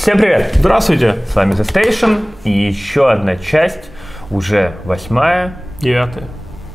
Всем привет! Здравствуйте! С вами The Station и еще одна часть, уже восьмая, Девятая.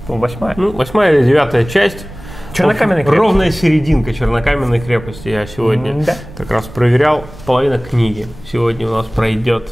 ну, восьмая. Ну, восьмая или девятая часть. Чернокаменной крепости. Ровная серединка чернокаменной крепости. Я сегодня да. как раз проверял. Половина книги сегодня у нас пройдет.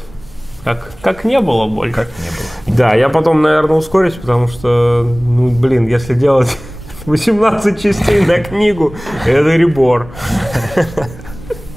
Как, как не было больше. Как не было. Да, я потом, наверное, ускорюсь, потому что, ну, блин, если делать 18 частей на книгу, это ребор.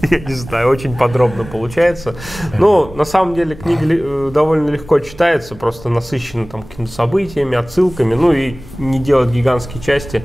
Я не знаю, очень подробно получается. Но на самом деле книга э, довольно легко читается, просто насыщена там какими-то событиями, отсылками. Ну и не делать гигантские части,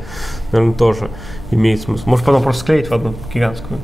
наверное, тоже имеет смысл. Может потом просто склеить в одну гигантскую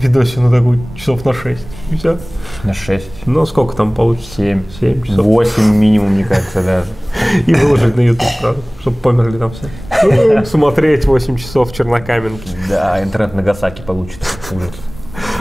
видосину такую часов на 6. И все. На 6, Ну, сколько там получится? 7, 7 часов. 8 минимум, мне кажется, даже. И выложить на YouTube, правда, чтобы померли там все. Ну, Смотреть 8 часов Чернокаменки. Да, интернет Нагасаки получится. Ужас.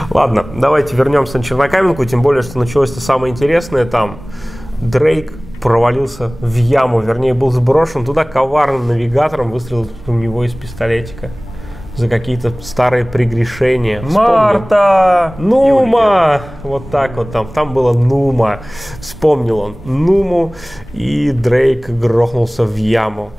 Ладно, давайте вернемся на Чернокаменку, тем более, что началось-то самое интересное там. Дрейк провалился в яму, вернее, был сброшен туда коварным навигатором, выстрелил в него из пистолетика за какие-то старые прегрешения. Вспомнил. Марта! Нума! Вот так вот там. Там было Нума. Вспомнил он Нуму, и Дрейк грохнулся в яму.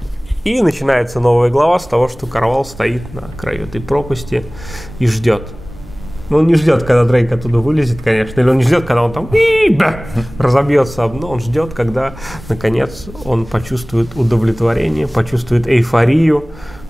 И начинается новая глава с того, что Карвал стоит на краю этой пропасти и ждет. Ну, он не ждет, когда Дрейк оттуда вылезет, конечно, или он не ждет, когда он там разобьется. Об дно, он ждет, когда, наконец, он почувствует удовлетворение, почувствует эйфорию,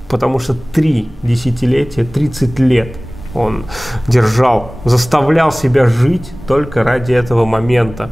потому что три десятилетия, 30 лет он держал, заставлял себя жить только ради этого момента.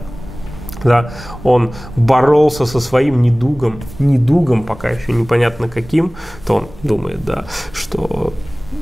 Да, он боролся со своим недугом, недугом пока еще непонятно каким, то он думает, да, что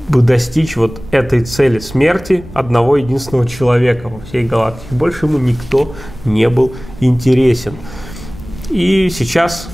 бы достичь вот этой цели смерти одного единственного человека во всей галактике. Больше ему никто не был интересен. И сейчас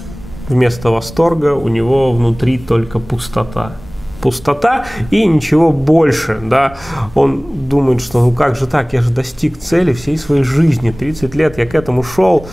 вместо восторга у него внутри только пустота. Пустота и ничего больше, да. Он думает, что ну как же так, я же достиг цели всей своей жизни, 30 лет я к этому шел,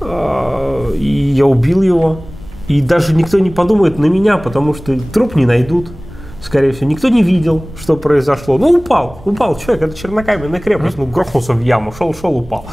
э, и я убил его, и даже никто не подумает на меня, потому что труп не найдут, скорее всего. Никто не видел, что произошло. Ну, упал, упал человек, это чернокаменная крепость, ну, грохнулся в яму, шел, шел, упал.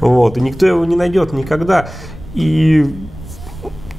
Вот, и никто его не найдет никогда. И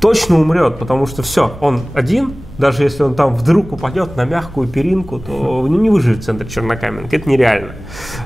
точно умрет, потому что все, он один, даже если он там вдруг упадет на мягкую перинку, то ну, не выживет в центре Чернокаменки, это нереально.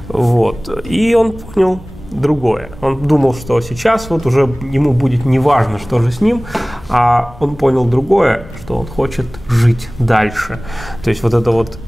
Вот. И он понял другое. Он думал, что сейчас вот уже ему будет не важно, что же с ним, а он понял другое, что он хочет жить дальше. То есть вот это вот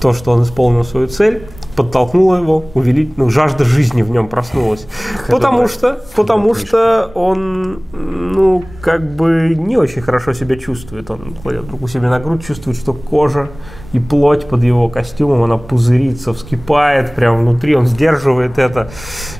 то, что он исполнил свою цель, подтолкнуло его увеличить, ну, жажда жизни в нем проснулась. Потому что, потому что он, ну, как бы не очень хорошо себя чувствует. Он кладет руку себе на грудь, чувствует, что кожа и плоть под его костюмом, она пузырится, вскипает прямо внутри, он сдерживает это.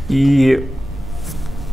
И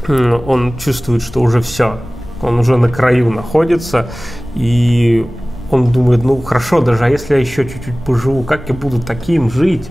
он чувствует, что уже все, он уже на краю находится, и он думает, ну хорошо, даже а если я еще чуть-чуть поживу, как я буду таким жить?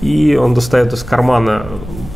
И он достает из кармана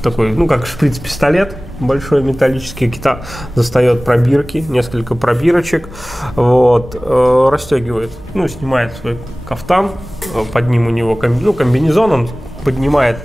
такой, ну как шприц-пистолет, большой металлический, кита, достает пробирки, несколько пробирочек, вот, э, расстегивает, ну, снимает свой кафтан, э, под ним у него комби- ну, комбинезон, он поднимает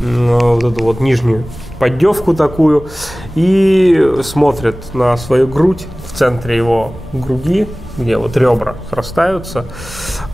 м, вот эту вот нижнюю поддевку такую и смотрит на свою грудь в центре его груди, где вот ребра срастаются,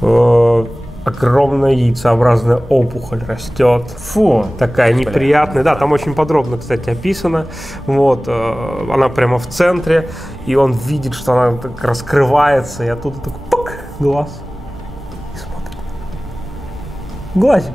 э, огромная яйцеобразная опухоль растет. Фу. Такая неприятная, да, там очень подробно, кстати, описано. Вот, э, она прямо в центре, и он видит, что она так раскрывается, и оттуда такой пук, глаз. И смотрит. Глазик.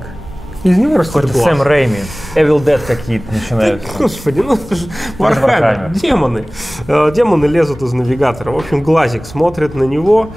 Из него растет Какой-то глаз. Сэм Рэйми. Evil Dead какие-то начинаются. Господи, ну это же Вархаммер. Демоны. Э, Демоны лезут из навигатора. В общем, глазик смотрит на него,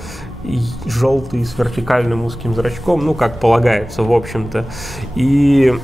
желтый, с вертикальным узким зрачком, ну, как полагается, в общем-то. И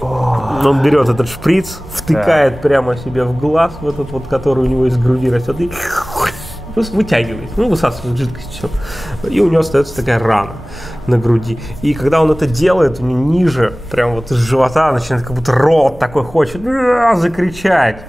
он берет этот шприц, втыкает прямо себе в глаз, в этот вот, который у него из груди растет, и просто вытягивает, ну, высасывает жидкость все. И у него остается такая рана на груди. И когда он это делает, у него ниже, прям вот из живота начинает как будто рот такой хочет «А!» закричать.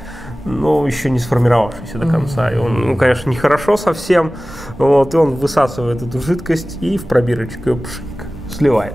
Но еще не сформировавшийся до конца. И он, ну, конечно, нехорошо совсем. Вот, и он высасывает эту жидкость и в пробирочку ее пшик, сливает.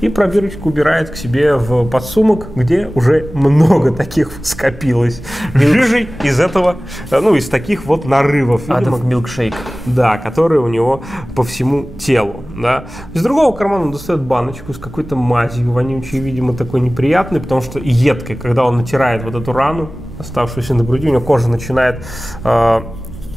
и пробирочку убирает к себе в подсумок, где уже много таких скопилось жижей из этого, ну, из таких вот нарывов. Адов милкшейк. Да, которые у него по всему телу, да. Из другого кармана он достает баночку с какой-то мазью вонючей, видимо, такой неприятной, потому что едкой, когда он натирает вот эту рану, оставшуюся на груди, у него кожа начинает э,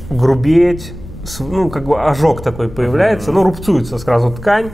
грубеть, ну, как бы ожог такой появляется, ну, рубцуется сразу ткань,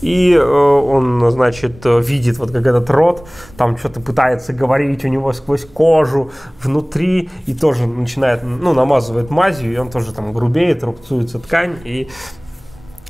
и э, он, значит, видит вот как этот рот, там что-то пытается говорить у него сквозь кожу внутри, и тоже начинает, ну, намазывает мазью, и он тоже там грубеет, рубцуется ткань, и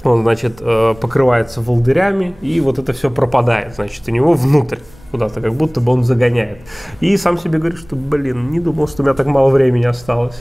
он, значит, э, покрывается волдырями, и вот это все пропадает, значит, у него внутрь куда-то, как будто бы он загоняет. И сам себе говорит, что, блин, не думал, что у меня так мало времени осталось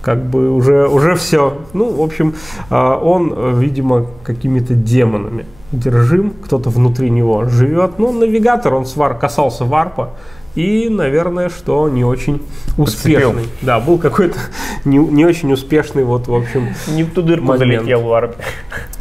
как бы уже, уже все. Ну, в общем, а, он, видимо, какими-то демонами держим, кто-то внутри него живет. Ну, навигатор, он свар, касался варпа, и, наверное, что не очень успешный. Подцепил. Да, был какой-то не, не очень успешный, вот, в общем, Не в ту дырку залетел варп.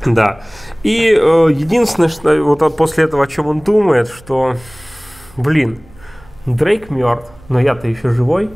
Да. И э, единственное, что вот после этого, о чем он думает, что, блин, Дрейк мертв, но я-то еще живой,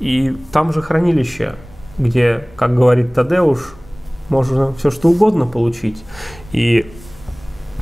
и там же хранилище где, как говорит Тадеуш, можно все что угодно получить. И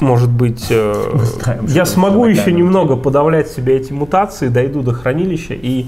может быть, э, знаем, я смогу еще немного подавлять себе эти мутации, дойду до хранилища и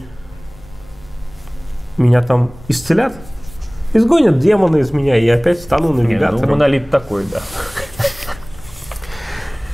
меня там исцелят, изгонят демоны из меня, и я опять стану навигатором. Не, ну, монолит такой, да.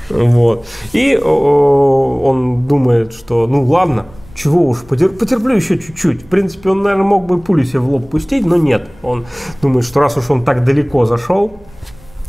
Вот. И о, он думает, что ну ладно, чего уж, потерплю еще чуть-чуть. В принципе, он, наверное, мог бы пулю себе в лоб пустить, но нет. Он думает, что раз уж он так далеко зашел,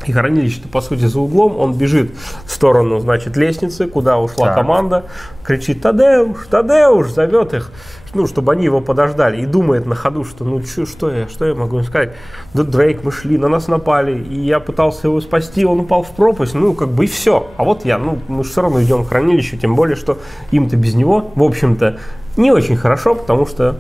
и хранилище-то, по сути, за углом, он бежит в сторону, значит, лестницы, куда ушла так. команда, кричит «Тадеуш! Тадеуш!» зовет их, ну, чтобы они его подождали, и думает на ходу, что ну, чё, что я, что я могу им сказать? Да, Дрейк, мы шли, на нас напали, и я пытался его спасти, он упал в пропасть, ну, как бы и все. А вот я, ну, мы все равно идем к хранилищу, тем более, что им-то без него, в общем-то, не очень хорошо, потому что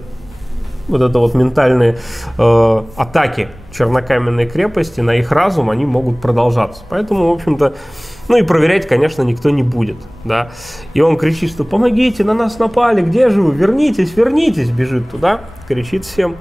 вот это вот ментальные э, атаки чернокаменной крепости на их разум, они могут продолжаться. Поэтому, в общем-то, ну и проверять, конечно, никто не будет, да. И он кричит, что помогите, на нас напали, где же вы, вернитесь, вернитесь, бежит туда, кричит всем.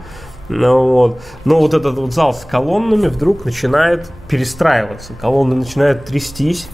Ну, вот. Но вот этот вот зал с колоннами вдруг начинает перестраиваться, колонны начинают трястись,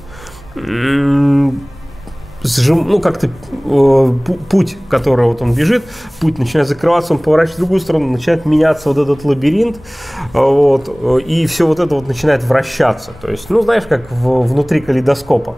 сжим, ну как-то э, путь, который вот он бежит, путь начинает закрываться, он поворачивает в другую сторону, начинает меняться вот этот лабиринт, э, вот, э, и все вот это вот начинает вращаться. То есть, ну знаешь, как в, внутри калейдоскопа.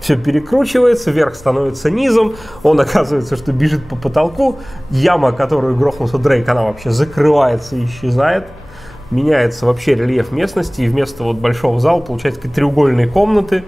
Все перекручивается, вверх становится низом, он оказывается, что бежит по потолку, яма, которую грохнулся Дрейк, она вообще закрывается и исчезает меняется вообще рельеф местности, и вместо вот большого зала получается треугольные комнаты.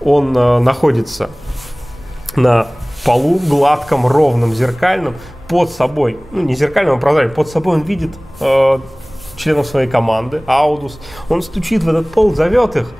Он э, находится на полу гладком, ровном, зеркальном, под собой, ну не зеркальным, а прозрачным, под собой он видит э, членов своей команды, Аудус. Он стучит в этот пол, зовет их,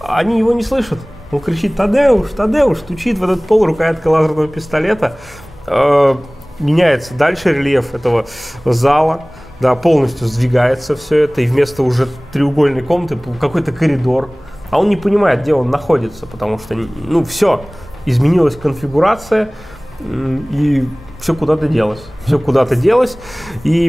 а они его не слышат. Он кричит «Тадеуш, Тадеуш!» стучит в этот пол рукоятка лазерного пистолета. Э, меняется дальше рельеф этого зала, да, полностью сдвигается все это, и вместо уже треугольной комнаты какой-то коридор. А он не понимает, где он находится, потому что, ну, все, изменилась конфигурация, и все куда-то делось. Все куда-то делось. И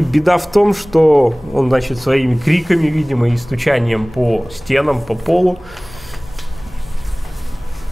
беда в том, что он, значит, своими криками, видимо, и стучанием по стенам, по полу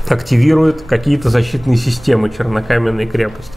активирует какие-то защитные системы чернокаменной крепости.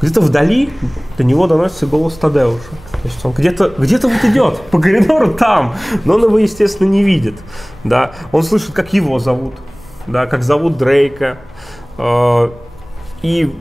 Где-то вдали до него доносится голос Тадеуша. То есть он где-то где вот идет по коридору там, но он его, естественно, не видит. Да? Он слышит, как его зовут, да, как зовут Дрейка, и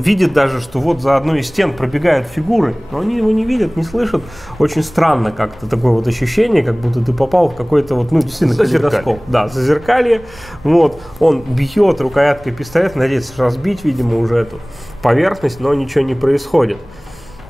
видит даже, что вот за одной из стен пробегают фигуры, но они его не видят, не слышат. Очень странно как-то такое вот ощущение, как будто ты попал в какой-то вот, ну, действительно, калейдоскоп. Да, зазеркалье. Вот, он бьет рукояткой пистолета, надеется разбить, видимо, уже эту поверхность, но ничего не происходит.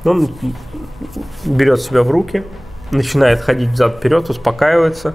Он берет себя в руки, начинает ходить взад-вперед, успокаивается,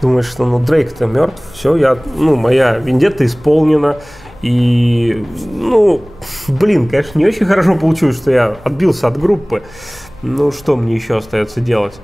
думает, что ну Дрейк-то мертв, все, я, ну, моя вендетта исполнена, и, ну, блин, конечно, не очень хорошо получилось, что я отбился от группы. Ну, что мне еще остается делать?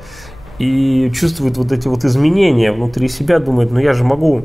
И чувствует вот эти вот изменения внутри себя, думает, ну я же могу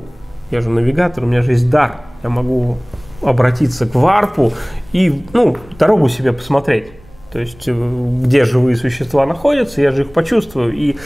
я же навигатор, у меня же есть дар, я могу обратиться к варпу и, ну, дорогу себе посмотреть. То есть, э, где живые существа находятся, я же их почувствую и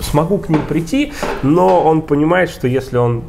смогу к ним прийти, но он понимает, что если он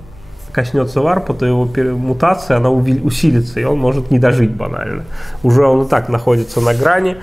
коснется варпа, то его мутация, она усилится, и он может не дожить банально. Уже он и так находится на грани,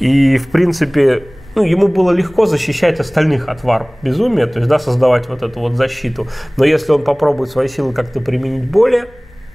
и, в принципе, ну, ему было легко защищать остальных от варп безумия, то есть, да, создавать вот эту вот защиту. Но если он попробует свои силы как-то применить более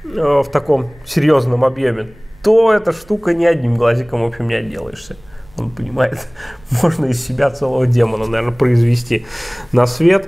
э, в таком серьезном объеме, то эта штука ни одним глазиком, в общем, не отделаешься. Он понимает, можно из себя целого демона, наверное, произвести на свет.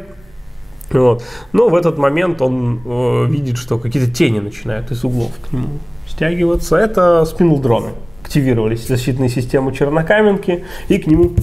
Вот. Но в этот момент он э, видит, что какие-то тени начинают из углов к нему стягиваться. Это спинл-дроны. Активировались защитные системы Чернокаменки, и к нему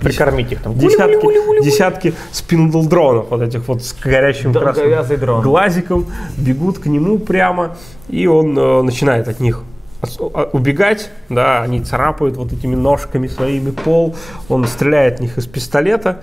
прикормить их там. Десятки, десятки спиндл-дронов, вот этих вот с горящим красным глазиком, бегут к нему прямо, и он э, начинает от них убегать, да, они царапают вот этими ножками своими пол, он стреляет в них из пистолета,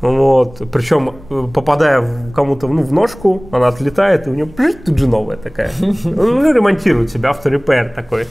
вот, причем э, попадая кому-то ну, в ножку, она отлетает, и у него тут же новая такая. Ну, ремонтирует себя, авторепейр такой.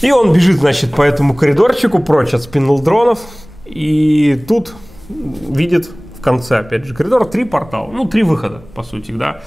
И он бежит, значит, по этому коридорчику прочь от спиннел-дронов, и тут видит в конце, опять же, коридора три портала, ну, три выхода, по сути, да,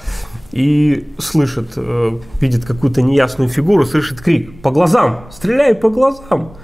и слышит, э, видит какую-то неясную фигуру, слышит крик «По глазам! Стреляй по глазам!»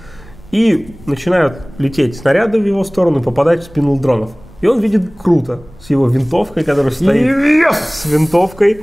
И начинают лететь снаряды в его сторону, попадать в спину дронов. И он видит круто с его винтовкой, которая стоит yes! с винтовкой.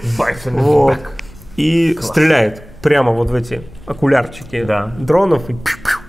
Вот, и Класс. стреляет прямо вот в эти окулярчики да. дронов и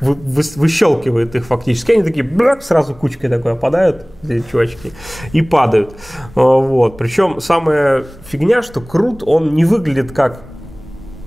вы, вы, выщелкивает их фактически. Они такие бляк, сразу кучкой такой опадают, эти чувачки, и падают. А, вот. Причем самая фигня, что Крут, он не выглядит как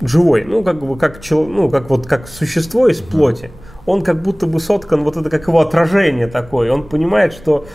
живой, ну, как бы, как, ну, как вот, как существо из плоти. Он как будто бы соткан, вот это как его отражение такое. Он понимает, что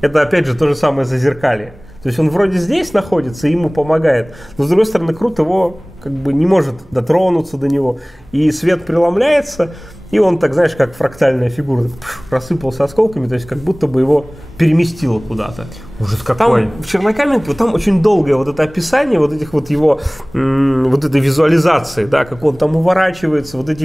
это, опять же, то же самое зазеркалье. То есть он вроде здесь находится, ему помогает, но с другой стороны Крут его как бы не может дотронуться до него. И свет преломляется, и он так, знаешь, как фрактальная фигура, рассыпался осколками, то есть как будто бы его переместило куда-то. Ужас какой. Там в Чернокаменке там очень долгое вот это описание вот этих вот его, вот этой визуализации, да, как он там уворачивается, вот эти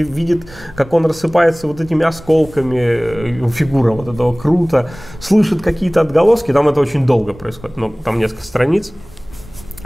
видит, как он рассыпается вот этими осколками, э, фигура вот этого круто, слышит какие-то отголоски, там это очень долго происходит, ну, там несколько страниц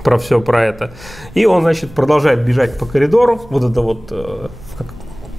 про все про это. И он, значит, продолжает бежать по коридору, вот это вот, э,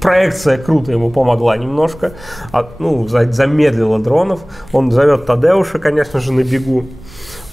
проекция круто ему помогла немножко, от, ну, замедлила дронов. Он зовет Тадеуша, конечно же, на бегу.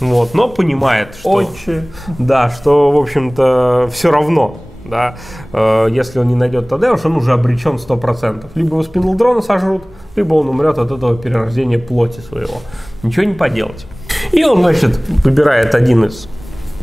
Вот, но понимает, что, Отче. да, что, в общем-то, все равно, да, э, если он не найдет Тадеуш, он уже обречен 100%. Либо его спинл дрона сожрут, либо он умрет от этого перерождения плоти своего. Ничего не поделать. И он, значит, выбирает один из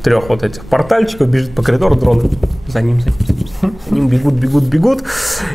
трех вот этих портальчиков, бежит по коридору, дроны за ним, за ним, за ним бегут, бегут, бегут.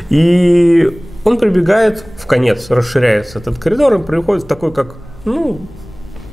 И он прибегает в конец, расширяется этот коридор и приходит в такой, как, ну,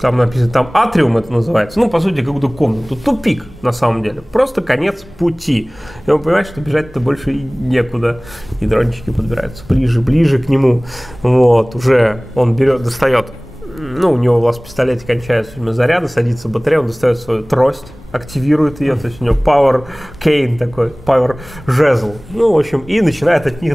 там написано, там атриум это называется, ну, по сути, какую-то комнату, тупик, на самом деле, просто конец пути. И он понимает, что бежать-то больше и некуда, и дрончики подбираются ближе, ближе к нему, вот, уже он берет, достает ну, у него у вас в пистолете кончается время заряда, садится батарея, он достает свою трость, активирует ее, то есть у него power cane такой, power жезл. Ну, в общем, и начинает от них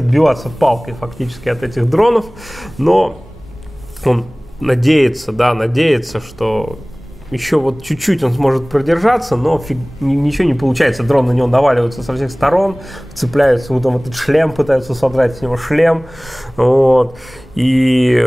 отбиваться палкой фактически от этих дронов, но он надеется, да, надеется, что еще вот чуть-чуть он сможет продержаться, но фиг, ничего не получается. Дрон на него наваливается со всех сторон, цепляются, вот он этот шлем, пытаются содрать с него шлем. Вот. И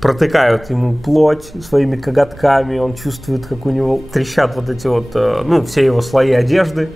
протыкают ему плоть своими коготками, он чувствует, как у него трещат вот эти вот, э, ну, все его слои одежды,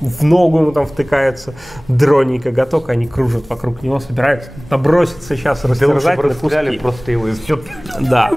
в ногу ему там втыкается дроний коготок, они кружат вокруг него, собираются наброситься сейчас, растерзать на куски. просто его и все. Да.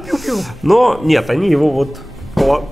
Но нет, они его вот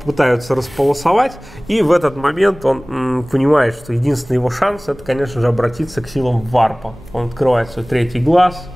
пытаются располосовать, и в этот момент он м, понимает, что единственный его шанс это, конечно же, обратиться к силам варпа. Он открывает свой третий глаз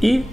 и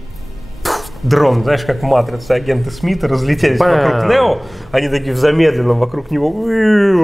дрон, знаешь, как в «Матрице» агенты Смита разлетелись вокруг Нео, они такие в замедленном вокруг него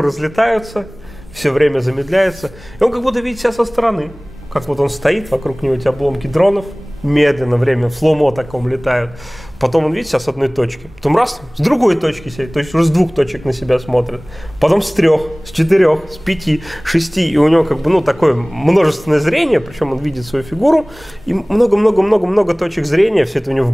разлетаются, все время замедляется, и он как будто видит себя со стороны, как вот он стоит, вокруг него эти обломки дронов, медленно, время в сломо таком летают. Потом он, видит сейчас с одной точки. Потом раз, с другой точки сидит. То есть уже с двух точек на себя смотрит. Потом с трех, с четырех, с пяти, шести. И у него как бы, ну, такое множественное зрение. Причем он видит свою фигуру. И много-много-много-много точек зрения. Все это у него в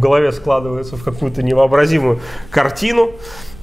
голове складывается в какую-то невообразимую картину.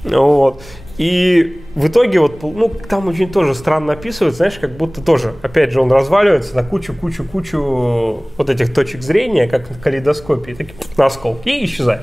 Вот. И в итоге вот, ну, там очень тоже странно описывают, знаешь, как будто тоже, опять же, он разваливается на кучу-кучу-кучу вот этих точек зрения, как в калейдоскопе, такие на осколки, и исчезает.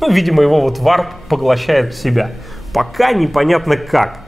Ну, видимо, его вот варп поглощает в себя. Пока непонятно как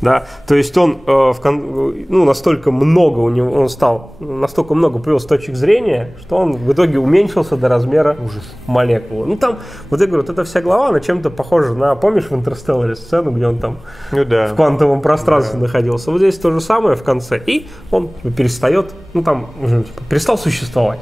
да, то есть он э, в, ну, настолько много у него, он стал, настолько много привел точек зрения, что он в итоге уменьшился до размера Ужас. молекулы. Ну там, вот я говорю, вот эта вся глава, она чем-то похожа на, помнишь в Интерстелларе сцену, где он там ну, да. в квантовом пространстве да. находился. Вот здесь то же самое в конце, и он перестает, ну там, уже, типа, перестал существовать.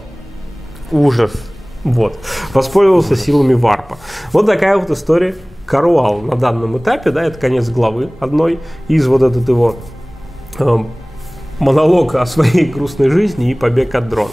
Ужас. Вот. Воспользовался Ужас. силами варпа. Вот такая вот история Каруал на данном этапе, да, это конец главы одной из вот этот его э, монолог о своей грустной жизни и побег от дрона.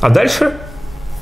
А дальше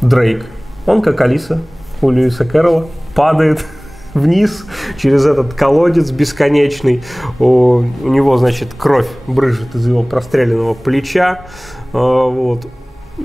Дрейк. Он, как Алиса у Льюиса Кэрролла, падает вниз через этот колодец бесконечный. У, у него, значит, кровь брыжет из его простреленного плеча. Э, вот.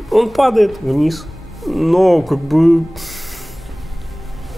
Он падает вниз. Но как бы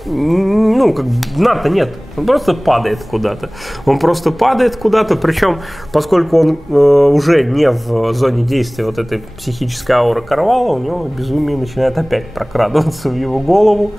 ну, как дна-то нет, он просто падает куда-то. Он просто падает куда-то, причем, поскольку он э, уже не в зоне действия вот этой психической ауры Карвала, у него безумие начинает опять прокрадываться в его голову.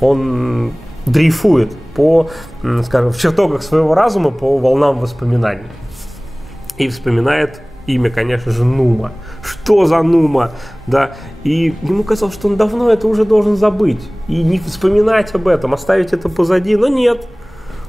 Он дрейфует по, скажем, в чертогах своего разума по волнам воспоминаний. И вспоминает имя, конечно же, Нума. Что за Нума? Да, и ему казалось, что он давно это уже должен забыть. И не вспоминать об этом, оставить это позади. Но нет.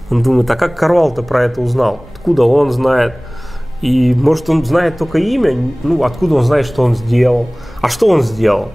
Он думает, а как Карвал-то про это узнал? Откуда он знает? И может он знает только имя? Ну, откуда он знает, что он сделал? А что он сделал?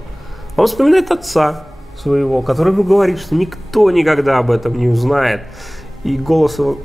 Он вспоминает отца своего, который ему говорит, что никто никогда об этом не узнает. И голос его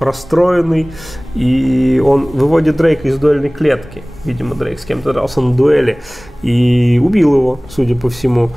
расстроенный, и он выводит Дрейка из дуэльной клетки. Видимо, Дрейк с кем-то дрался на дуэли и убил его, судя по всему.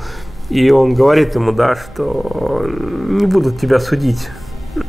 И он говорит ему, да, что не будут тебя судить.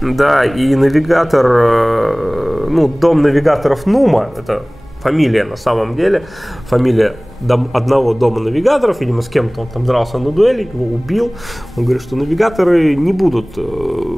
Да, и навигатор, э, ну, дом навигаторов Нума, это фамилия на самом деле, фамилия дом, одного дома навигаторов, видимо, с кем-то он там дрался на дуэли, его убил. Он говорит, что навигаторы не будут э,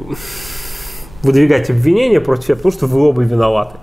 выдвигать обвинения против себя, потому что вы оба виноваты.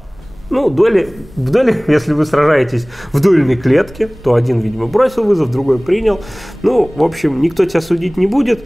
Ну, дуэли, в дуэли, если вы сражаетесь в дуэльной клетке, то один, видимо, бросил вызов, другой принял. Ну, в общем, никто тебя судить не будет,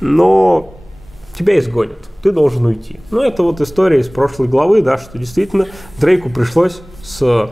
но тебя изгонят, ты должен уйти. Ну, это вот история из прошлой главы, да, что действительно Дрейку пришлось с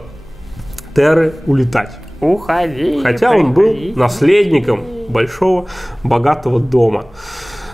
Терры улетать. Уходи. Хотя приходи. он был наследником большого, богатого дома.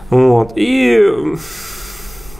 Вот. И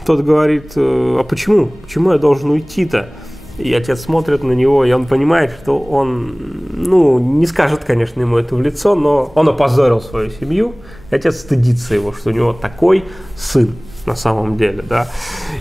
тот говорит, «Э, а почему? Почему я должен уйти-то? И отец смотрит на него, и он понимает, что он, ну, не скажет, конечно, ему это в лицо, но он опозорил свою семью, и отец стыдится его, что у него такой сын на самом деле, да.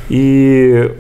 И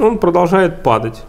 он продолжает падать.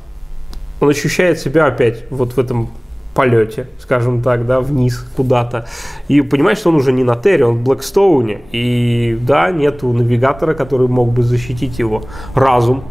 Он ощущает себя опять вот в этом полете, скажем так, да, вниз куда-то. И понимаешь, что он уже не на Терре, он в Блэкстоуне. И да, нету навигатора, который мог бы защитить его разум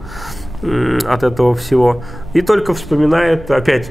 от этого всего. И только вспоминает опять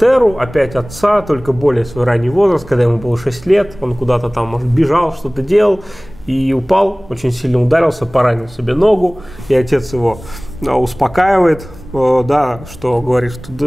Теру, опять отца, только более свой ранний возраст, когда ему было 6 лет, он куда-то там, может, бежал, что-то делал, и упал, очень сильно ударился, поранил себе ногу, и отец его успокаивает, э, да, что говорит, что да,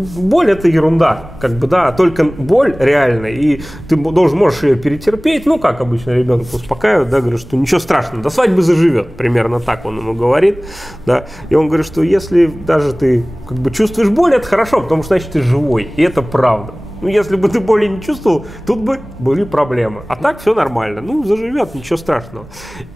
боль это ерунда, как бы, да, только боль реальная, и ты должен, можешь ее перетерпеть, ну, как обычно ребенка успокаивают, да, говорят, что ничего страшного, до свадьбы заживет, примерно так он ему говорит, да, и он говорит, что если даже ты, как бы, чувствуешь боль, это хорошо, потому что, значит, ты живой, и это правда. Ну, если бы ты боли не чувствовал, тут бы были проблемы. А так все нормально. Ну, заживет, ничего страшного.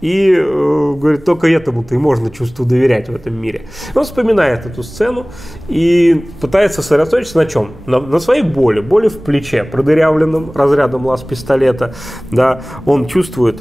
И, э, говорит, только этому-то и можно чувству доверять в этом мире. Он вспоминает эту сцену и пытается сосредоточиться на чем? На, на своей боли. Боли в плече, продырявленном разрядом лаз пистолета. Да, он чувствует,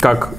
как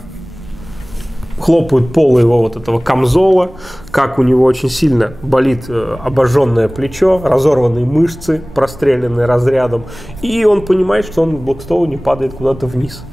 хлопают полы его вот этого камзола, как у него очень сильно болит э, обожженное плечо, разорванные мышцы, простреленные разрядом, и он понимает, что он Блэкстоуне падает куда-то вниз.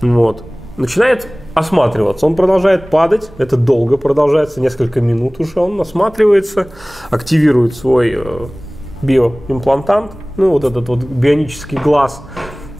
Вот. Начинает осматриваться. Он продолжает падать, это долго продолжается, несколько минут уже. Он осматривается, активирует свой э, биоимплантант, ну вот этот вот бионический глаз,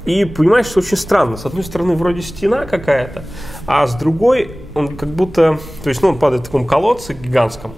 и понимаешь, что очень странно. С одной стороны, вроде стена какая-то, а с другой он как будто, то есть, ну, он падает в таком колодце гигантском,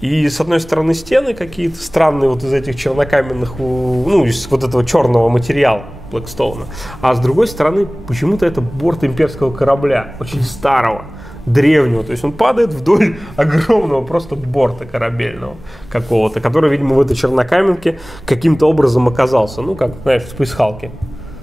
и с одной стороны стены какие-то странные вот из этих чернокаменных, ну, из вот этого черного материала Блэкстоуна, а с другой стороны почему-то это борт имперского корабля, очень старого древнего. То есть он падает вдоль огромного просто борта корабельного какого-то, который, видимо, в этой чернокаменке каким-то образом оказался. Ну, как, знаешь, в Спейсхалке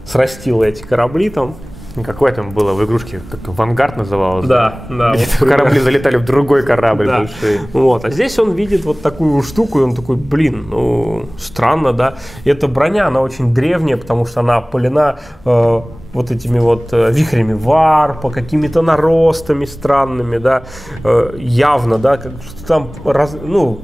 срастила эти корабли там. Какое там было в игрушке, как «Авангард» называлось? Да, да. Где вот корабли залетали в другой корабль да. большой. Вот, а здесь он видит вот такую штуку, и он такой, блин, ну, странно, да. И эта броня, она очень древняя, потому что она опылена э, вот этими вот э, вихрями варпа, какими-то наростами странными, да, э, явно, да, как там, раз, ну,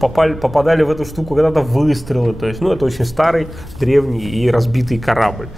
попали, попадали в эту штуку когда-то выстрелы, то есть, ну, это очень старый, древний и разбитый корабль.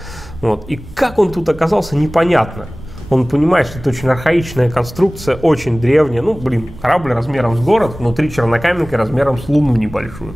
Вот. И как он тут оказался, непонятно. Он понимает, что это очень архаичная конструкция, очень древняя. Ну, блин, корабль размером с город, внутри чернокаменка размером с луну небольшую.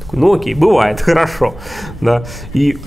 Такой, ну окей, бывает, хорошо. Да. И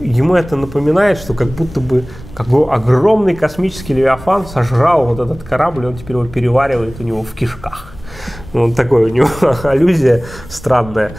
ему это напоминает, что как будто бы как бы огромный космический левиафан сожрал вот этот корабль, и он теперь его переваривает у него в кишках. Вот такой у него аллюзия странная.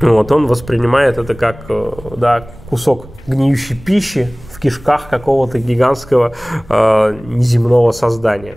Вот, он воспринимает это как э, да, кусок гниющей пищи в кишках какого-то гигантского э, неземного создания.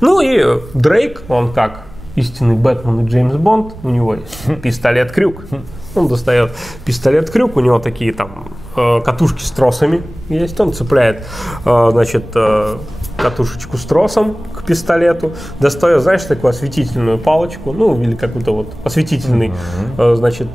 Ну и Дрейк, он как истинный Бэтмен и Джеймс Бонд, у него есть пистолет-крюк. Он достает пистолет-крюк, у него такие там э, катушки с тросами есть, он цепляет, э, значит, э, катушечку с тросом к пистолету, достает, знаешь, такую осветительную палочку, ну, или какой-то вот осветительный, mm-hmm. значит,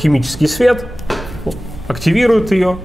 химический свет, активирует ее,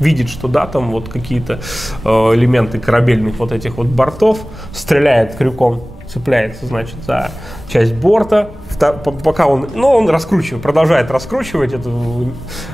видит, что да, там вот какие-то элементы корабельных вот этих вот бортов, стреляет крюком, цепляется, значит, за часть борта, пока он, ну, он раскручивает, продолжает раскручивать этот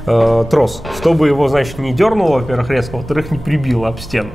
э, трос, чтобы его, значит, не дернуло, во-первых, резко, во-вторых, не прибило об стену.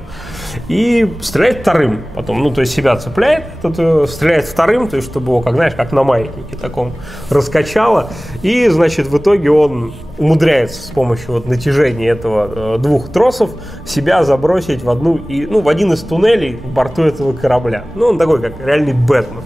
И стреляет вторым потом, ну, то есть себя цепляет, этот, э, стреляет вторым, то есть чтобы его, как, знаешь, как на маятнике таком раскачало. И, значит, в итоге он умудряется с помощью вот натяжения этого э, двух тросов себя забросить в одну, и, ну, в один из туннелей в борту этого корабля. Ну, он такой, как реальный Бэтмен.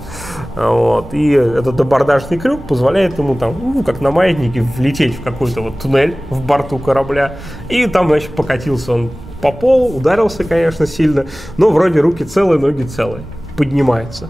Вот. И этот абордажный крюк позволяет ему там, ну, как на маятнике, влететь в какой-то вот туннель в борту корабля. И там, значит, покатился он по полу, ударился, конечно, сильно, но вроде руки целые, ноги целые, поднимается.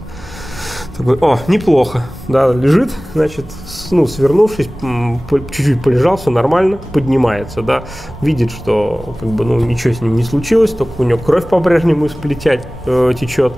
Такой, о, неплохо, да, лежит, значит, ну, свернувшись, чуть-чуть полежал, все нормально, поднимается, да, видит, что, как бы, ну, ничего с ним не случилось, только у него кровь по-прежнему из плетя э, течет.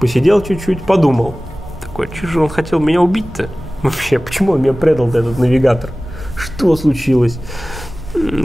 Посидел чуть-чуть, подумал, такой, что же он хотел меня убить-то? Вообще, почему он меня предал этот навигатор? Что случилось?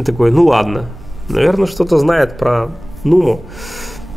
Такой, ну ладно, наверное, что-то знает про Нуму.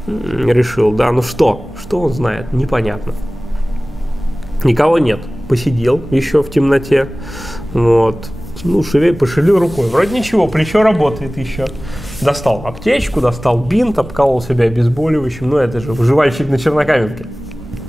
Решил, да, ну что? Что он знает? Непонятно. Никого нет. Посидел еще в темноте. Вот. Ну, шевель, пошевелил рукой. Вроде ничего, плечо работает еще. Достал аптечку, достал бинт, обколол себя обезболивающим. Ну, это же выживальщик на Чернокаменке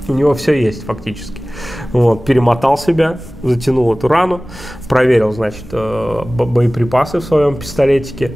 у него все есть фактически. Вот, перемотал себя, затянул эту рану, проверил, значит, э, боеприпасы в своем пистолетике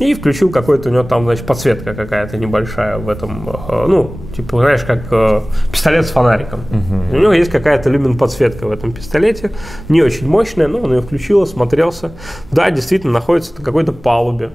и включил какой-то у него там, значит, подсветка какая-то небольшая в этом, э, ну, типа, знаешь, как э, пистолет с фонариком. Uh-huh. У него есть какая-то люмен подсветка в этом пистолете, не очень мощная, но он ее включил, смотрелся. Да, действительно, находится на какой-то палубе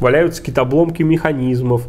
валяются какие-то обломки механизмов,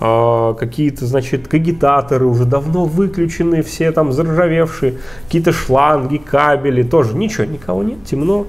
э, какие-то, значит, кагитаторы уже давно выключены, все там заржавевшие, какие-то шланги, кабели, тоже ничего, никого нет, темно,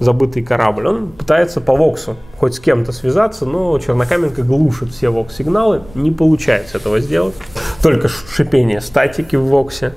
забытый корабль. Он пытается по Воксу хоть с кем-то связаться, но Чернокаменко глушит все Вокс-сигналы, не получается этого сделать, только шипение статики в Воксе.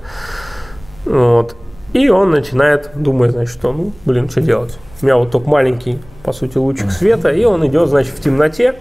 Вот. И он начинает, думает, значит, что, ну, блин, что делать? У меня вот только маленький по сути, лучик света, и он идет, значит, в темноте,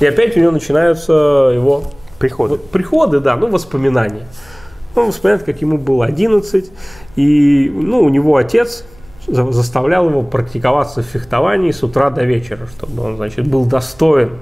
и опять у него начинаются его Приходы. Приходы, да, ну, воспоминания. Он вспоминает, как ему было 11, и, ну, у него отец заставлял его практиковаться в фехтовании с утра до вечера, чтобы он, значит, был достоин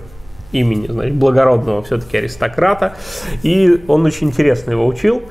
имени, значит, благородного все-таки аристократа. И он очень интересно его учил.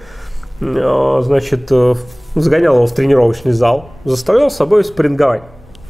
Э, Значит, э, загонял его в тренировочный зал, заставлял с собой спринговать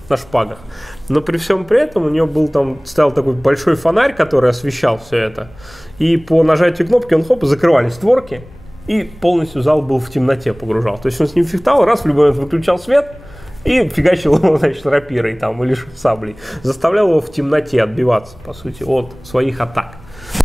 на шпагах. Но при всем при этом у него был там, стоял такой большой фонарь, который освещал все это. И по нажатию кнопки он хоп, закрывались створки, и полностью зал был в темноте погружал. То есть он с ним фехтовал, раз в любой момент выключал свет, и фигачил его, значит, рапирой там или саблей. Заставлял его в темноте отбиваться, по сути, от своих атак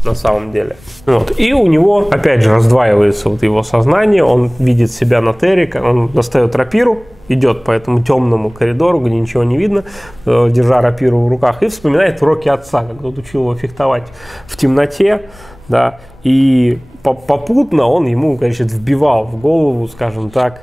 на самом деле. Вот. И у него, опять же, раздваивается вот его сознание, он видит себя на Террика, он достает рапиру, идет по этому темному коридору, где ничего не видно, э, держа рапиру в руках, и вспоминает уроки отца, как тот учил его фехтовать в темноте, да, и по- попутно он ему, конечно, вбивал в голову, скажем так,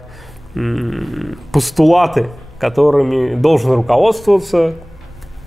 постулаты, которыми должен руководствоваться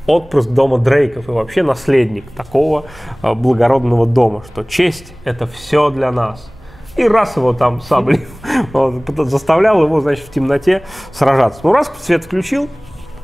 отпрыск дома Дрейков и вообще наследник такого э, благородного дома, что честь – это все для нас. И раз его там саблей он заставлял его, значит, в темноте сражаться. Ну, раз свет включил,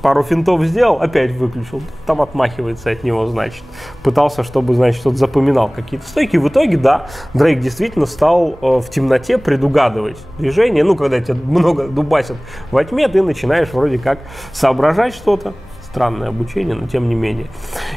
пару финтов сделал, опять выключил, там отмахивается от него, значит. Пытался, чтобы, значит, тот запоминал какие-то стойки. В итоге, да, Дрейк действительно стал э, в темноте предугадывать движение. Ну, когда тебя много дубасят во тьме, ты начинаешь вроде как соображать что-то. Странное обучение, но тем не менее.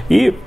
И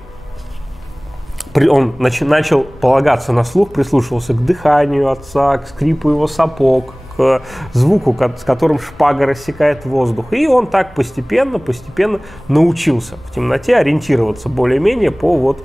он начал полагаться на слух, прислушивался к дыханию отца, к скрипу его сапог, к звуку, с которым шпага рассекает воздух. И он так постепенно, постепенно научился в темноте ориентироваться более-менее по вот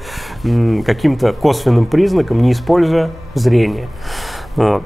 каким-то косвенным признакам, не используя зрение.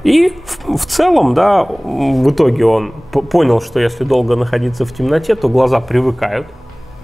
И в, в целом, да, в итоге он понял, что если долго находиться в темноте, то глаза привыкают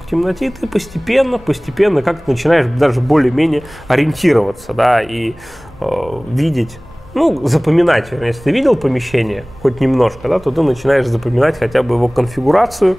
в темноте, и ты постепенно, постепенно как начинаешь даже более-менее ориентироваться, да, и э, видеть, ну, запоминать, вернее, если ты видел помещение хоть немножко, да, то ты начинаешь запоминать хотя бы его конфигурацию,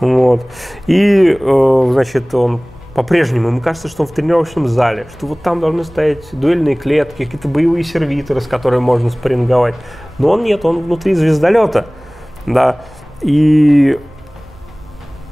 вот, и, э, значит, он по-прежнему, ему кажется, что он в тренировочном зале, что вот там должны стоять дуэльные клетки, какие-то боевые сервиторы, с которыми можно спарринговать. Но он нет, он внутри звездолета, да, и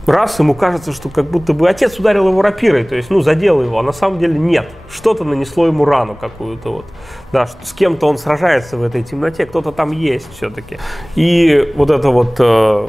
раз ему кажется, что как будто бы отец ударил его рапирой, то есть, ну, задел его, а на самом деле нет. Что-то нанесло ему рану какую-то вот. Да, с кем-то он сражается в этой темноте, кто-то там есть все-таки. И вот эта вот э,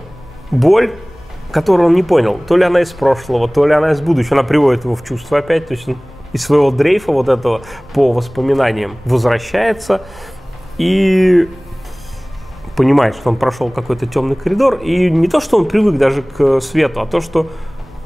боль, которую он не понял, то ли она из прошлого, то ли она из будущего, она приводит его в чувство опять, то есть он из своего дрейфа вот этого по воспоминаниям возвращается и понимает, что он прошел какой-то темный коридор, и не то, что он привык даже к свету, а то, что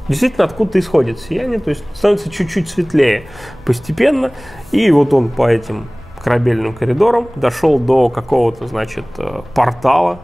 действительно откуда-то исходит сияние, то есть становится чуть-чуть светлее постепенно, и вот он по этим корабельным коридорам дошел до какого-то, значит, э, портала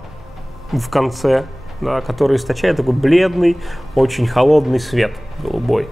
в конце, да, который источает такой бледный, очень холодный свет голубой.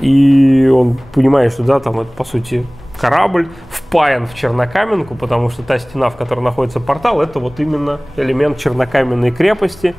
И он понимает, что да, там это по сути корабль впаян в чернокаменку, потому что та стена, в которой находится портал, это вот именно элемент чернокаменной крепости.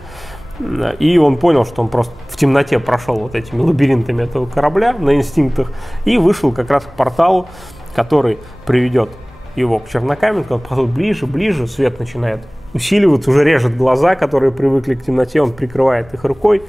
И он понял, что он просто в темноте прошел вот этими лабиринтами этого корабля на инстинктах и вышел как раз к порталу, который приведет его к чернокаменке. Он подходит ближе, ближе, свет начинает усиливаться, уже режет глаза, которые привыкли к темноте, он прикрывает их рукой,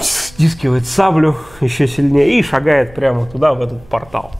стискивает саблю еще сильнее и шагает прямо туда, в этот портал.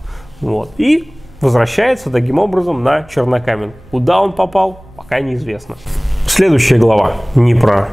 Вот. И возвращается таким образом на Чернокамен. Куда он попал, пока неизвестно. Следующая глава не про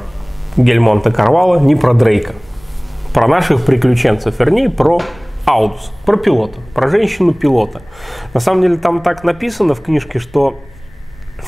Гельмонта Карвала, не про Дрейка. Про наших приключенцев, вернее, про Аудус, про пилота, про женщину-пилота. На самом деле там так написано в книжке, что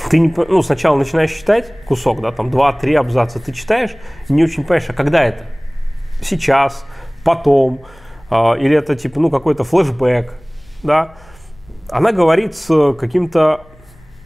ты не, ну, сначала начинаешь читать кусок, да, там 2-3 абзаца ты читаешь, не очень понимаешь, а когда это? Сейчас, потом, а, или это типа, ну, какой-то флешбэк, да. Она говорит с каким-то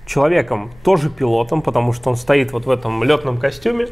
человеком, тоже пилотом, потому что он стоит вот в этом летном костюме,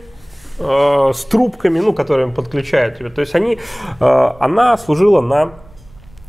э, с трубками, ну, которые подключают тебя. То есть они, э, она служила на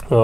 э,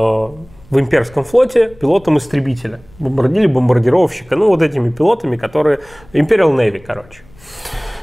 в имперском флоте пилотом истребителя, бомбардили бомбардировщика, ну вот этими пилотами, которые Imperial Navy, короче,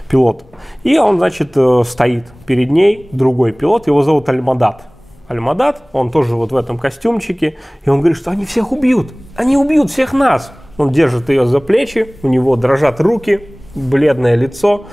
пилот. И он, значит, э, стоит перед ней, другой пилот, его зовут Альмадат. Альмадат, он тоже вот в этом костюмчике, и он говорит, что они всех убьют, они убьют всех нас. Он держит ее за плечи, у него дрожат руки, бледное лицо.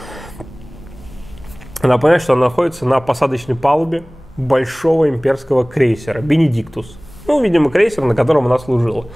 Она понимает, что она находится на посадочной палубе большого имперского крейсера «Бенедиктус». Ну, видимо, крейсер, на котором она служила.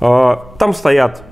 А, там стоят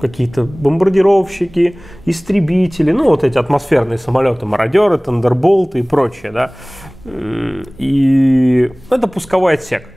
какие-то бомбардировщики, истребители, ну, вот эти атмосферные самолеты, мародеры, тандерболты и прочее, да. И это пусковой отсек,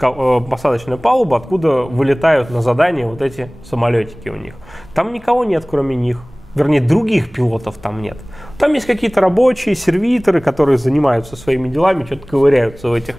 э, посадочная палуба, откуда вылетают на задание вот эти самолетики у них. Там никого нет, кроме них. Вернее, других пилотов там нет. Там есть какие-то рабочие, сервиторы, которые занимаются своими делами, что-то ковыряются в этих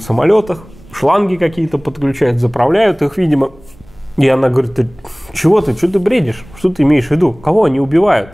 самолетах, шланги какие-то подключают, заправляют их, видимо. И она говорит, ты чего ты, что ты бредишь, что ты имеешь в виду, кого они убивают?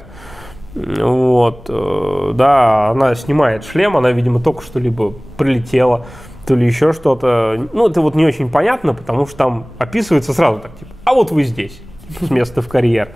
Вот, э, да, она снимает шлем, она, видимо, только что либо прилетела, то ли еще что-то. Ну, это вот не очень понятно, потому что там описывается сразу так, типа, а вот вы здесь, типа, с места в карьер.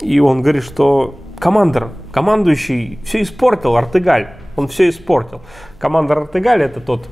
И он говорит, что командир, командующий все испортил, Артегаль, он все испортил. Командор Артегаль это тот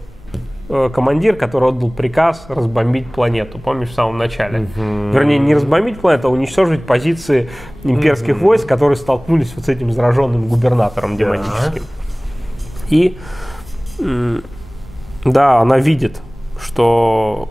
командир, который отдал приказ разбомбить планету, помнишь, в самом начале. Uh-huh. Вернее, не разбомбить планету, а уничтожить позиции имперских uh-huh. войск, которые столкнулись вот с этим зараженным губернатором демоническим. Yeah. И да, она видит, что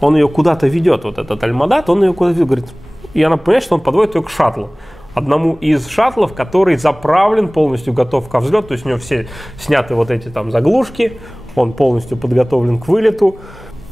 он ее куда-то ведет, вот этот Альмадат, он ее куда-то ведет, говорит, и она понимает, что он подводит ее к шаттлу одному из шаттлов, который заправлен, полностью готов ко взлету, то есть у него все сняты вот эти там заглушки, он полностью подготовлен к вылету.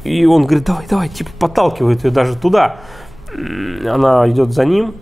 И он говорит, давай, давай, типа подталкивает ее даже туда. Она идет за ним.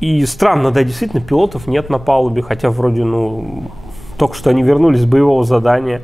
И странно, да, действительно, пилотов нет на палубе, хотя вроде, ну, только что они вернулись с боевого задания.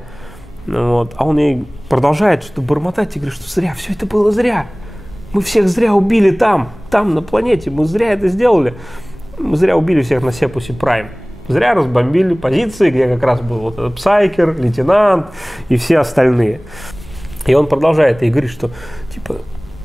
Вот. А он ей продолжает что бормотать и говорит, что зря, все это было зря. Мы всех зря убили там, там на планете, мы зря это сделали. Мы зря убили всех на Сепусе Прайм. Зря разбомбили позиции, где как раз был вот этот Псайкер, лейтенант и все остальные. И он продолжает и говорит, что типа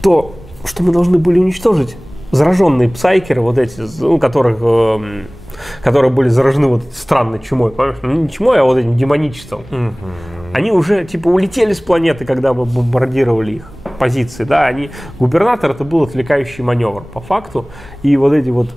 то, что мы должны были уничтожить, зараженные псайкеры, вот эти, ну, которых, э, которые были заражены вот странной чумой, понимаешь? Ну, не чумой, а вот этим демоничеством. Угу. Они уже, типа, улетели с планеты, когда мы бомбардировали их позиции, да, они, губернатор это был отвлекающий маневр по факту, и вот эти вот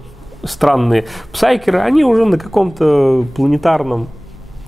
странные псайкеры, они уже на каком-то планетарном,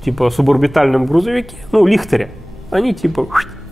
типа суборбитальном грузовике, ну, лихтере, они типа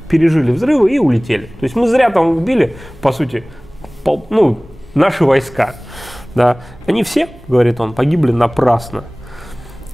пережили взрывы и улетели. То есть мы зря там убили, по сути, пол, ну, наши войска. Да. Они все, говорит он, погибли напрасно.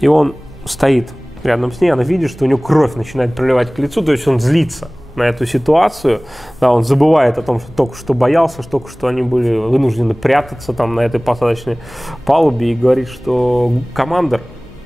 И он стоит рядом с ней, она видит, что у него кровь начинает проливать к лицу, то есть он злится на эту ситуацию. Да, он забывает о том, что только что боялся, что только что они были вынуждены прятаться там на этой посадочной палубе и говорит, что командир,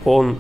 он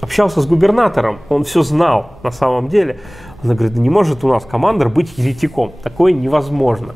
общался с губернатором, он все знал на самом деле. Она говорит, не может у нас командир быть еретиком, такое невозможно.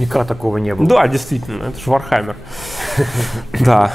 Никогда такого не было. Да, действительно, это же Вархаммер. Да.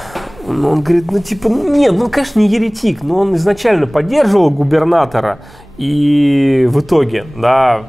Но он говорит, ну типа, нет, ну конечно не еретик, но он изначально поддерживал губернатора, и в итоге, да,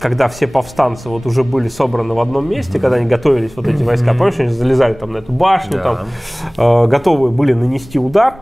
когда все повстанцы вот уже были собраны в одном месте, mm-hmm. когда они готовились, вот эти войска, mm-hmm. помнишь, они залезали там на эту башню, yeah. там, э, готовы были нанести удар,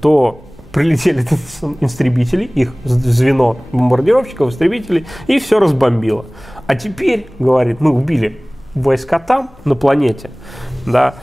то прилетели истребители, их звено бомбардировщиков, истребителей, и все разбомбило. А теперь, говорит, мы убили войска там, на планете, да,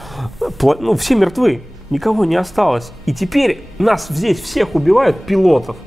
ну, все мертвы, никого не осталось. И теперь нас здесь всех убивают пилотов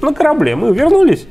на корабле. Мы вернулись,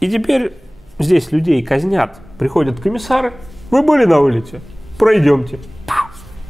и теперь здесь людей казнят. Приходят комиссары, вы были на вылете, пройдемте.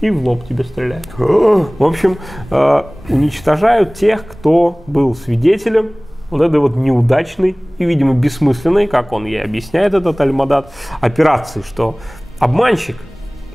И в лоб тебе стреляют. В общем, э, уничтожают тех, кто был свидетелем вот этой вот неудачной и, видимо, бессмысленной, как он ей объясняет этот Альмадат, операции, что обманщик,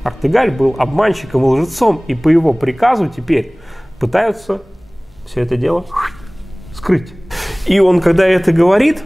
Артегаль был обманщиком и лжецом, и по его приказу теперь пытаются все это дело скрыть. И он, когда это говорит,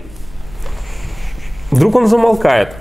вдруг он замолкает.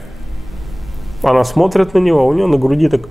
Она смотрит на него, у него на груди так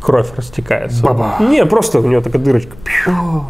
кровь растекается. Баба. Не, просто у него такая дырочка.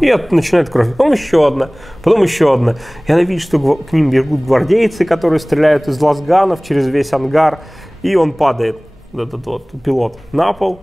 И от, начинает кровь. Потом еще одна, потом еще одна. И она видит, что к ним бегут гвардейцы, которые стреляют из лазганов через весь ангар. И он падает, этот вот пилот, на пол.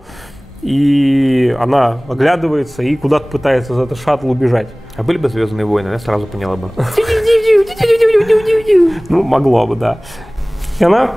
И она оглядывается и куда-то пытается за этот шаттл убежать. А были бы Звездные войны, я сразу поняла бы. Ну, могло бы, да. И она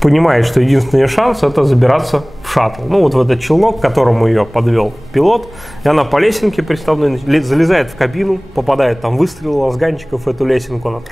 понимает, что единственный шанс это забираться в шаттл. Ну, вот в этот челнок, к которому ее подвел пилот. И она по лесенке приставной залезает в кабину, попадает там выстрел лазганчиков в эту лесенку, она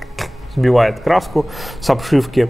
сбивает краску с обшивки.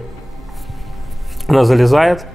Она залезает,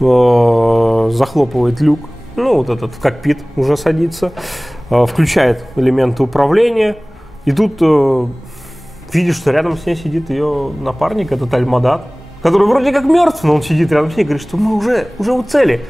э, захлопывает люк, ну, вот этот в кокпит уже садится, э, включает элементы управления, и тут э, видишь, что рядом с ней сидит ее напарник, этот Альмадат, который вроде как мертв, но он сидит рядом с ней и говорит, что мы уже, уже у цели.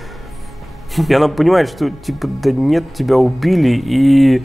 И она понимает, что типа, да нет, тебя убили, и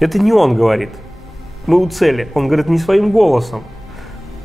это не он говорит. Мы у цели. Он говорит не своим голосом.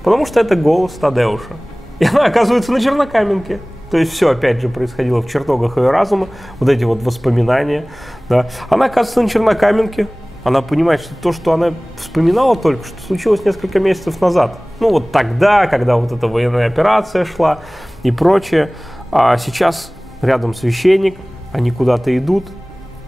Потому что это голос Тадеуша. И она оказывается на Чернокаменке. То есть все, опять же, происходило в чертогах ее разума, вот эти вот воспоминания. Да. Она оказывается на Чернокаменке, она понимает, что то, что она вспоминала только, что случилось несколько месяцев назад. Ну вот тогда, когда вот эта военная операция шла и прочее. А сейчас рядом священник, они куда-то идут,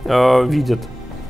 э, видят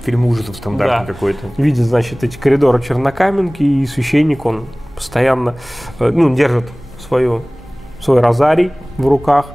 Фильм ужасов стандартный Да. какой-то. видит, значит, эти коридоры Чернокаменки, и священник, он постоянно, э, ну, держит свою, свой розарий в руках,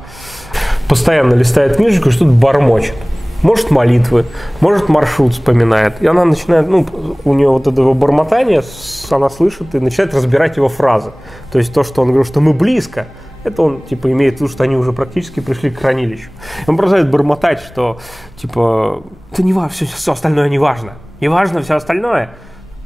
постоянно листает книжечку и что-то бормочет. Может молитвы, может маршрут вспоминает. И она начинает, ну, у нее вот этого бормотания, с- она слышит и начинает разбирать его фразы. То есть то, что он говорил, что мы близко, это он, типа, имеет в виду, что они уже практически пришли к хранилищу. Он продолжает бормотать, что, типа, это не важно, все, все остальное не важно. Не важно все остальное.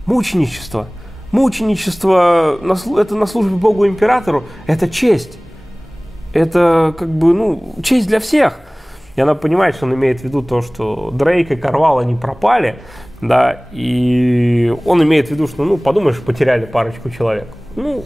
Мученичество. Мученичество, это на службе Богу Императору, это честь. Это, как бы, ну, честь для всех. И она понимает, что он имеет в виду то, что Дрейк и Карвал, они пропали, да, и он имеет в виду, что, ну, подумаешь, потеряли парочку человек. Ну,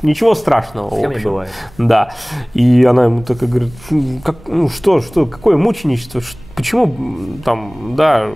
ничего страшного. С кем не бывает. Да. И она ему так и говорит, «Фу, как, ну что, что, какое мученичество, Ш- почему там, да,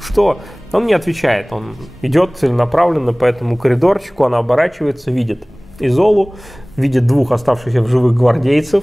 что? Он не отвечает, он идет целенаправленно по этому коридорчику, она оборачивается, видит Изолу, видит двух оставшихся в живых гвардейцев,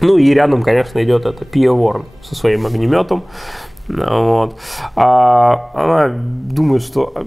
ну и рядом, конечно, идет это Пия Ворн со своим огнеметом. Вот. А она думает, что а,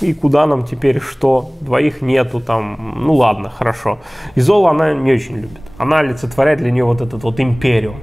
и куда нам теперь что? Двоих нету там. Ну ладно, хорошо. Изола она не очень любит. Она олицетворяет для нее вот этот вот империю.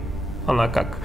Она как,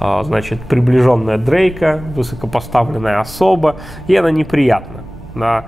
а, значит, приближенная Дрейка, высокопоставленная особа, и она неприятна. Да.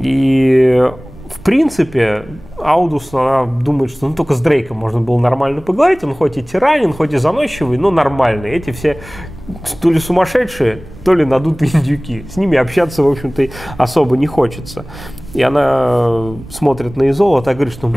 И в принципе, Аудус, она думает, что ну, только с Дрейком можно было нормально поговорить. Он хоть и тиранин, хоть и заносчивый, но нормальный. Эти все то ли сумасшедшие, то ли надутые индюки. С ними общаться, в общем-то, особо не хочется. И она смотрит на Изола, так говорит, что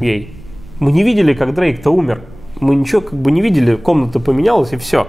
ей, мы не видели, как Дрейк-то умер. Мы ничего как бы не видели, комната поменялась и все.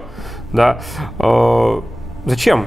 Да. Э, Зачем?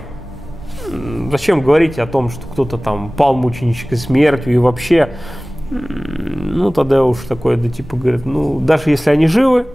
Зачем говорить о том, что кто-то там пал мученической смертью и вообще, ну тогда уж такое, да типа говорит, ну даже если они живы,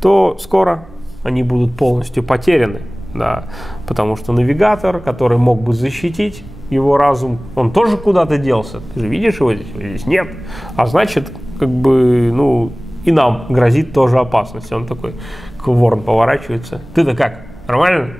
то скоро они будут полностью потеряны, да, потому что навигатор, который мог бы защитить его разум, он тоже куда-то делся. Ты же видишь его здесь? Его здесь нет. А значит, как бы, ну, и нам грозит тоже опасность. Он такой к Ворон поворачивается. Ты-то как? Нормально?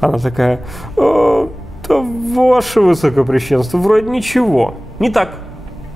Она такая, «Э, да ваше высокопрещенство, вроде ничего. Не так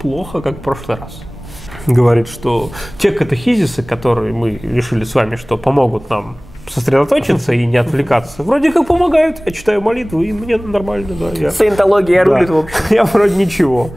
плохо, как в прошлый раз. Говорит, что те катехизисы, которые мы решили с вами, что помогут нам сосредоточиться и не отвлекаться, вроде как помогают. Я читаю молитву, и мне нормально, да. Я, Саентология да. рулит, в общем. Я вроде ничего.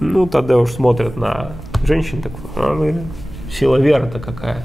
Ну, тогда уж смотрят на женщин, так, «А, сила веры-то какая.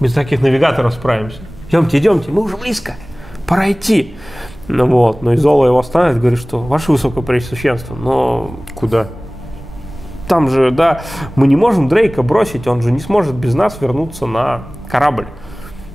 Без таких навигаторов справимся. Идемте, идемте, мы уже близко. Пора идти. Ну вот, но Изола его останавливает, говорит, что ваше высокопресвященство, но Куда? там же, да, мы не можем Дрейка бросить, он же не сможет без нас вернуться на корабль.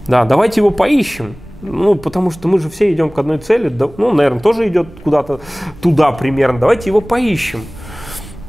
Да, давайте его поищем. Ну, потому что мы же все идем к одной цели. Да, ну, наверное, тоже идет куда-то туда примерно. Давайте его поищем.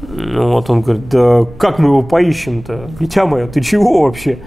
Ну, вот он говорит, да как мы его поищем-то? Дитя мое, ты чего вообще?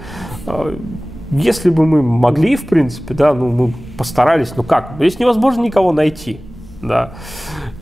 Если бы мы могли, в принципе, да, ну, мы постарались, ну как? Здесь невозможно никого найти, да.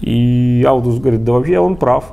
И Аудус говорит, да вообще он прав.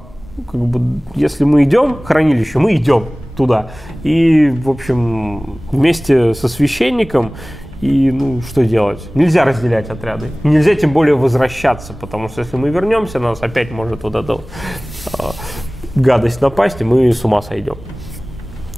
Как бы, если мы идем к хранилищу, мы идем туда. И, в общем, вместе со священником И, ну, что делать? Нельзя разделять отряды. Нельзя тем более возвращаться, потому что если мы вернемся, нас опять может вот эта э, гадость напасть, и мы с ума сойдем.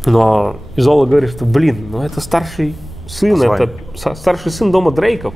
Но Изола говорит, что, блин, ну это старший сын, Позвали. это старший сын дома Дрейков.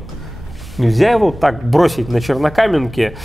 Нельзя его так бросить на Чернокаменке.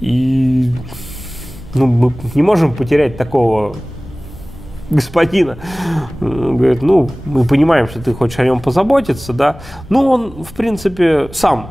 И ну, мы не можем потерять такого господина. Он Говорит, ну, мы понимаем, что ты хочешь о нем позаботиться, да. Но он, в принципе, сам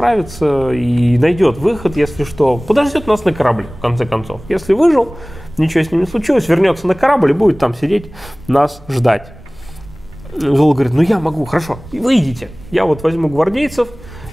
справится и найдет выход, если что. Подождет нас на корабле, в конце концов. Если выжил, ничего с ним не случилось, вернется на корабль и будет там сидеть, нас ждать. Зол говорит, ну я могу, хорошо, вы идите. Я вот возьму гвардейцев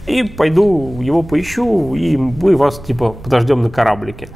и пойду его поищу, и мы вас типа подождем на кораблике.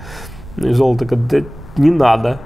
И Зол такой, да не надо.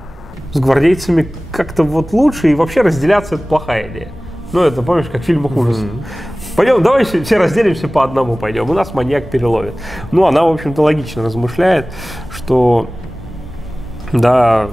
С гвардейцами как-то вот лучше, и вообще разделяться это плохая идея. Ну, это помнишь, как в фильмах ужасов. Пойдем, давай все, все разделимся по одному пойдем, и нас маньяк переловит. Ну, она, в общем-то, логично размышляет, что да,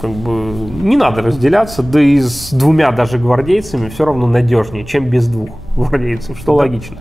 как бы не надо разделяться, да и с двумя даже гвардейцами все равно надежнее, чем без двух гвардейцев, что логично.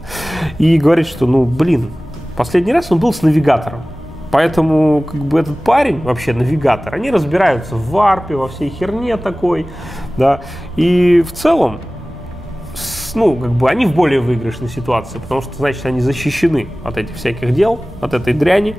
И говорит, что, ну, блин, последний раз он был с навигатором. Поэтому, как бы, этот парень, вообще навигатор, они разбираются в варпе, во всей херне такой, да, и в целом, ну, как бы, они в более выигрышной ситуации, потому что, значит, они защищены от этих всяких дел, от этой дряни,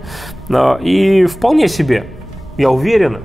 а, и вполне себе, я уверен,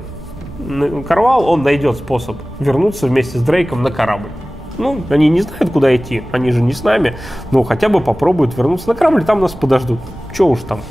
Карвал, он найдет способ вернуться вместе с Дрейком на корабль. Ну, они не знают, куда идти, они же не с нами, но хотя бы попробуют вернуться на корабль, там нас подождут. Че уж там.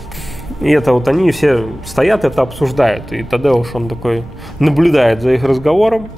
И это вот они все стоят, это обсуждают. И Тадеуш, он такой наблюдает за их разговором.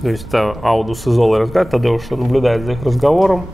То есть это Аудус и Золой разговаривают, Тадеуш наблюдает за их разговором.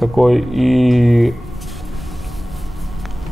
Такой и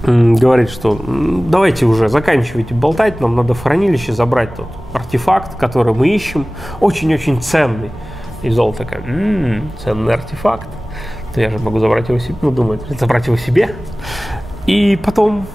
говорит, что «М, давайте уже заканчивайте болтать, нам надо в хранилище забрать тот артефакт, который мы ищем, очень-очень ценный. И Зола такая, «М, ценный артефакт, то я же могу забрать его себе, ну, думает, забрать его себе. И потом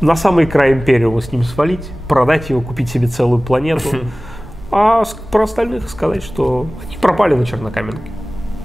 на самый край империума с ним свалить, продать его, купить себе целую планету. А про остальных сказать, что они пропали на Чернокаменке.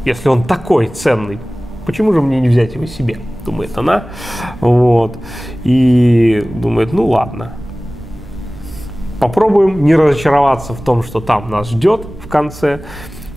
Если он такой ценный, почему же мне не взять его себе? Думает она. Вот. И думает, ну ладно. Попробуем не разочароваться в том, что там нас ждет в конце.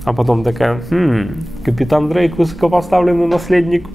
А потом такая, «Хм, капитан Дрейк высокопоставленный наследник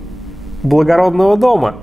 благородного дома.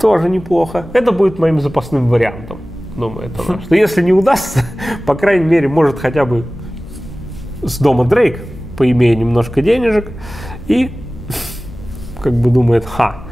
Тоже неплохо. Это будет моим запасным вариантом, думает она. Что если не удастся, по крайней мере, может хотя бы с дома Дрейк, поимея немножко денежек, и как бы думает, ха,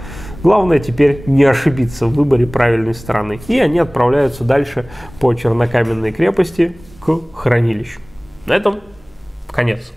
главное теперь не ошибиться в выборе правильной стороны. И они отправляются дальше по чернокаменной крепости к хранилищу. На этом конец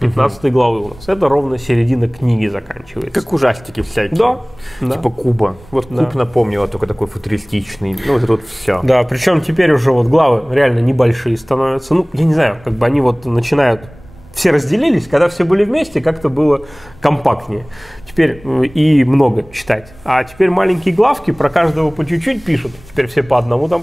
15 главы у нас. Это ровно середина книги заканчивается. Как ужастики всякие. Да, да. Типа Куба. Вот Да. Куб напомнила, только такой футуристичный. Ну, вот это вот все. Да, причем теперь уже вот главы реально небольшие становятся. Ну, я не знаю, как бы они вот начинают все разделились, когда все были вместе, как-то было компактнее. Теперь э, и много читать. А теперь маленькие главки про каждого по чуть-чуть пишут. Теперь все по одному там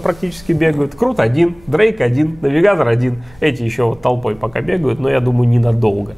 практически бегают. Крут один, Дрейк один, Навигатор один. Эти еще вот толпой пока бегают, но я думаю ненадолго.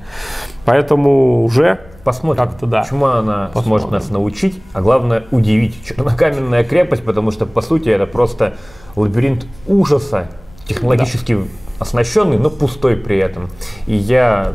Поэтому уже Посмотрим, Как-то да. чему она сможет нас научить, а главное удивить. Чернокаменная крепость, потому что, по сути, это просто лабиринт ужаса, технологически оснащенный, но пустой при этом. И я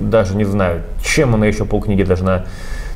даже не знаю, чем она еще полкниги должна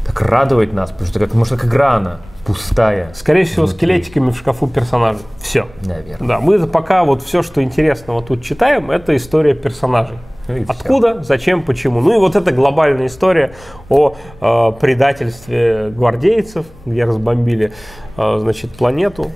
так радовать нас, потому что как, может, как игра она пустая. скорее всего, Внутри. скелетиками в шкафу персонажей. Все. Наверное. Да, мы пока вот все, что интересного тут читаем, это история персонажей. Ну. Откуда, зачем, почему. Ну и вот эта глобальная история о э, предательстве гвардейцев, где разбомбили, э, значит, планету.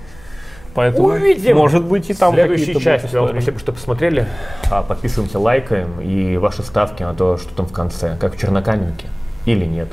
Поэтому Увидим. может быть и там Следующая часть. Спасибо, что посмотрели. А, подписываемся, лайкаем и ваши ставки на то, что там в конце. Как в Чернокаменке. Или нет.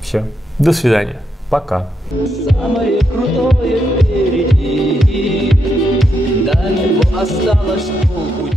Все. До свидания. Пока. Самое крутое впереди. До него осталось полпути.